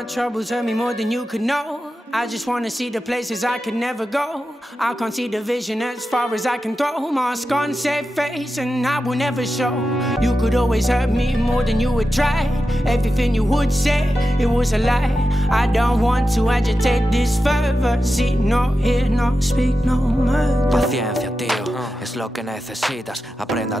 My troubles hurt me more than you could know. I just wanna see the places I could never go. I can't see the vision as far as I can throw. Mask on, set face, and I will never show. You could always hurt me more than you would try. Everything you would say, it was a lie. I don't want to agitate this further. See, no, hear, no, speak, no murder. Paciencia, tío, es lo que necesitas. Aprenda a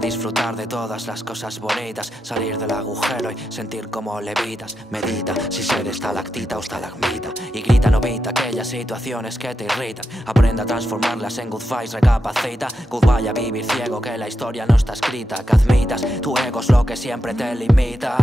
disfrutar de todas las cosas bonitas. Salir del agujero y sentir como levitas. Medita si eres estalactita o estalagmita. Y grita, no aquellas situaciones que te irritan. Aprenda a transformarlas en good vibes, recapacita. Goodbye a vivir ciego, que la historia no está escrita. Que admitas, tu ego es lo que siempre te limita.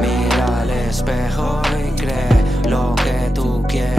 Mira al espejo y cree lo que tú quieres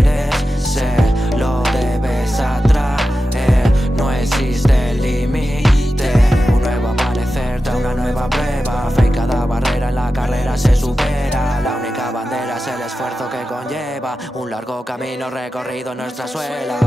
La única bandera es el esfuerzo que conlleva. Un largo camino recorrido en nuestra suela.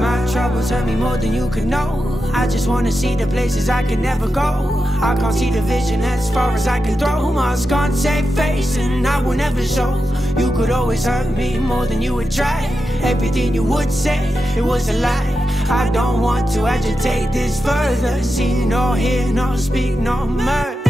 My troubles hurt me more than you could know. I just wanna see the places I can never go. I can't see the vision as far as I can throw. Mask on, save face, and I will never show. You could always hurt me more than you would try. Everything you would say, it was a lie. I don't want to agitate this further. See, no hear, no speak, no murder.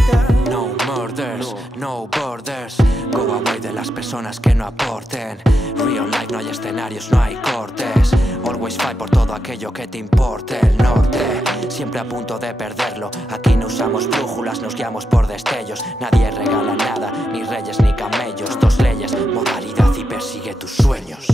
No murders, no borders. Go away de las personas que no aporten. Real life no hay escenarios, no hay cortes. Always fight por todo aquello que te importe. El norte, siempre a punto de perderlo. Aquí no usamos brújulas, nos guiamos por destellos. Nadie regala nada, ni reyes ni camellos. Dos leyes, modalidad y persigue tus sueños.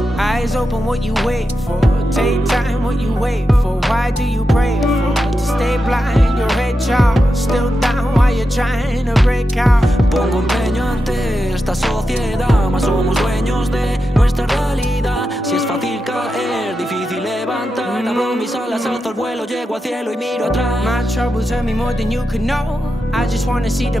Eyes open, what you wait for? Take time, what you wait for? Why do you pray for? To stay blind, your head child still down while you're trying to break out. Pongo empeño ante esta sociedad, más somos dueños de nuestra realidad. Si es fácil caer, difícil levantar. Abro mis alas, alzo el vuelo, llego al cielo y miro atrás. My troubles hurt me more than you could know. I just wanna see the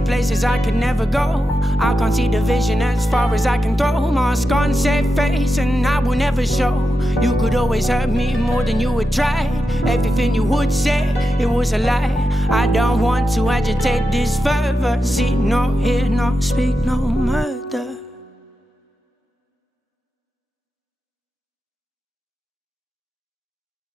places I could never go. I can't see the vision as far as I can throw. On, set face, and I will never show. You could always hurt me more than you would try. Everything you would say, it was a lie. I don't want to agitate this further. See, no hear, no speak, no murder.